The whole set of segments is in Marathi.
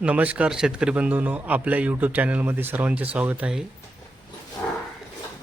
नमस्कार शेतकरी बंधूंनो आपल्या यूट्यूब चॅनलमध्ये सर्वांचे स्वागत आहे.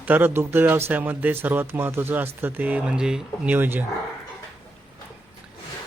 तर दुग्ध व्यवसायामध्ये सर्वात महत्त्वाचं असतं ते म्हणजे नियोजन.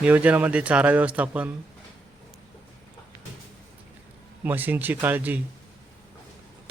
नियोजनामध्ये चारा व्यवस्थापन म्हशींची काळजी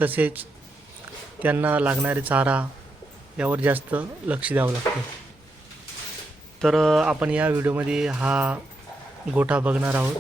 तसेच त्यांना लागणारे चारा यावर जास्त लक्ष द्यावं लागतं. तर आपण या व्हिडिओमध्ये हा गोठा बघणार आहोत.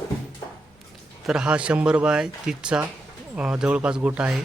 तर हा शंभर बाय तीसचा जवळपास गोठा आहे.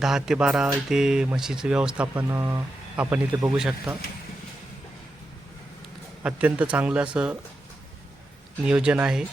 दहा ते बारा इथे म्हशीचं व्यवस्थापन आपण इथे बघू शकता. अत्यंत चांगलं असं नियोजन आहे.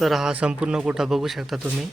तर हा संपूर्ण गोठा बघू शकता तुम्ही.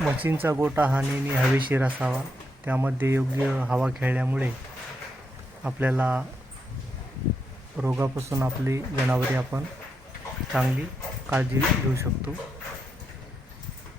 म्हशींचा गोठा हा नेहमी हवेशीर असावा. त्यामध्ये योग्य हवा खेळल्यामुळे आपल्याला रोगापासून आपली जनावरे आपण चांगली काळजी घेऊ शकतो.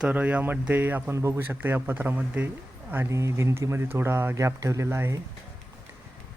तर यामध्ये आपण बघू शकता या पत्रामध्ये आणि भिंतीमध्ये थोडा गॅप ठेवलेला आहे.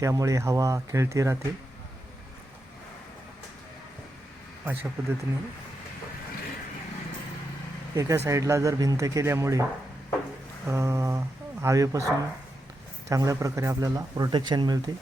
त्यामुळे हवा खेळती राहते. अशा पद्धतीने एका साईडला जर भिंत केल्यामुळे हवेपासून चांगल्या प्रकारे आपल्याला प्रोटेक्शन मिळते.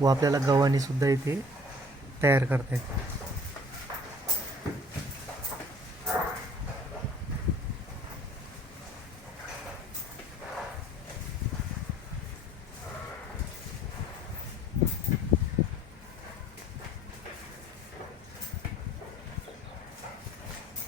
व आपल्याला गव्हाणीसुद्धा इथे तयार करता येते.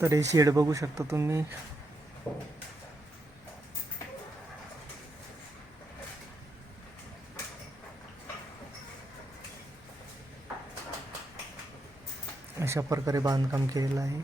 तर हे शेड बघू शकता तुम्ही. अशा प्रकारे बांधकाम केलेलं आहे.